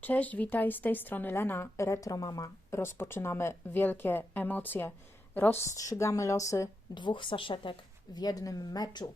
Cześć, witaj, z tej strony Lena, Retro Mama. Rozpoczynamy wielkie emocje. Rozstrzygamy losy dwóch saszetek w jednym meczu.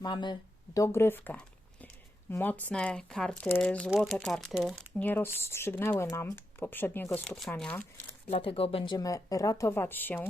Mamy dogrywkę. Mocne karty, złote karty nie rozstrzygnęły nam poprzedniego spotkania, dlatego będziemy ratować się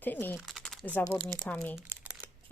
tymi zawodnikami,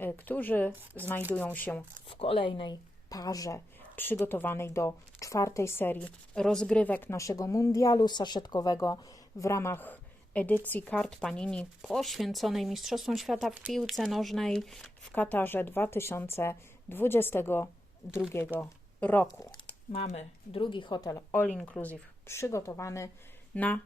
y, którzy znajdują się w kolejnej parze przygotowanej do czwartej serii rozgrywek naszego mundialu saszetkowego w ramach edycji kart Panini poświęconej Mistrzostwom Świata w piłce nożnej w Katarze 2022 roku. Mamy drugi hotel All Inclusive przygotowany na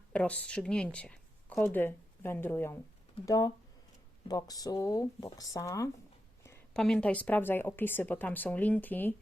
rozstrzygnięcie. Kody wędrują do boksu, boksa. Pamiętaj, sprawdzaj opisy, bo tam są linki.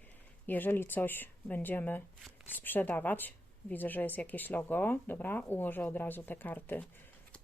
Jeżeli coś będziemy sprzedawać, widzę, że jest jakieś logo. Dobra, ułożę od razu te karty,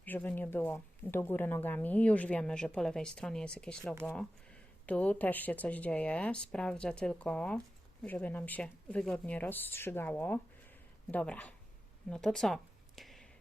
żeby nie było do góry nogami. Już wiemy, że po lewej stronie jest jakieś logo. Tu też się coś dzieje. Sprawdzę tylko, żeby nam się wygodnie rozstrzygało. Dobra, no to co?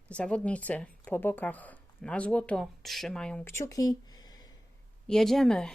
Zawodnicy po bokach na złoto trzymają kciuki. Jedziemy.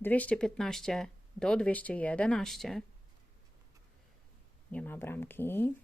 215 do 211. Nie ma bramki.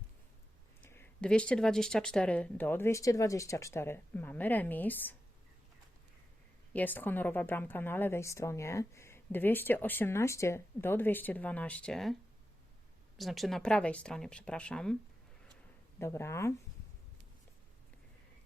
224 do 224. Mamy remis. Jest honorowa bramka na lewej stronie. 218 do 212. Znaczy na prawej stronie, przepraszam. Dobra.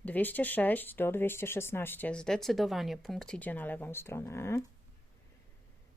206 do 216. Zdecydowanie punkt idzie na lewą stronę.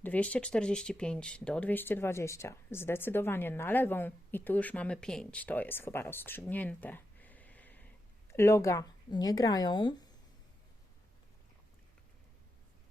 245 do 220. Zdecydowanie na lewą i tu już mamy 5. To jest chyba rozstrzygnięte. Loga nie grają,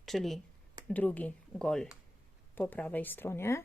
czyli drugi gol po prawej stronie.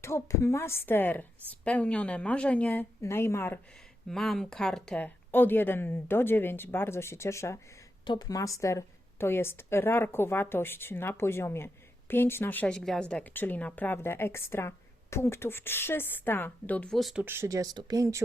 Top Master, spełnione marzenie. Neymar, mam kartę od 1 do 9, bardzo się cieszę. Top Master to jest rarkowatość na poziomie 5 na 6 gwiazdek, czyli naprawdę ekstra. Punktów 300 do 235.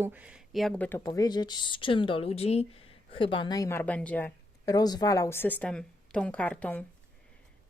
Jakby to powiedzieć, z czym do ludzi? Chyba Neymar będzie rozwalał system tą kartą.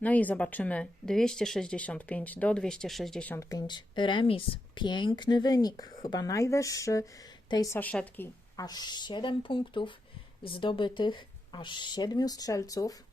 No i zobaczymy 265 do 265 remis. Piękny wynik, chyba najwyższy tej saszetki. Aż 7 punktów zdobytych, aż 7 strzelców.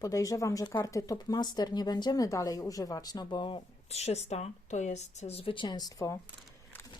Podejrzewam, że karty Top Master nie będziemy dalej używać, no bo 300 to jest zwycięstwo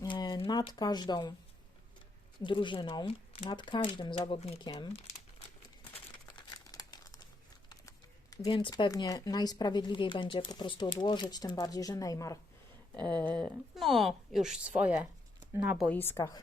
e, nad każdą drużyną, nad każdym zawodnikiem. Więc pewnie najsprawiedliwiej będzie po prostu odłożyć, tym bardziej, że Neymar e, no już swoje na boiskach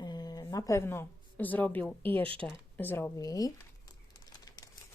e, na pewno zrobił i jeszcze zrobi.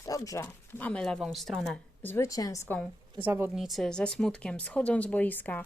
Dobrze, mamy lewą stronę zwycięską. Zawodnicy ze smutkiem schodzą z boiska,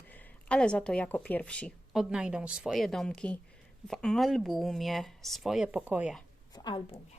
ale za to jako pierwsi odnajdą swoje domki w albumie, swoje pokoje w albumie.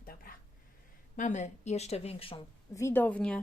Dobra. Mamy jeszcze większą widownię.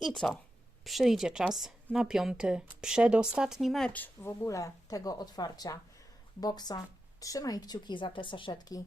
I co? Przyjdzie czas na piąty, przedostatni mecz w ogóle tego otwarcia boksa. Trzymaj kciuki za te saszetki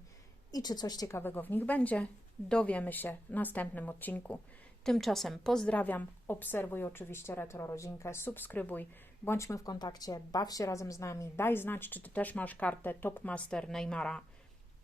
i czy coś ciekawego w nich będzie, dowiemy się w następnym odcinku. Tymczasem pozdrawiam, obserwuj oczywiście Retro Rodzinkę, subskrybuj, bądźmy w kontakcie, baw się razem z nami, daj znać, czy Ty też masz kartę Top Master Neymara.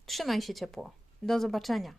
Trzymaj się ciepło. Do zobaczenia.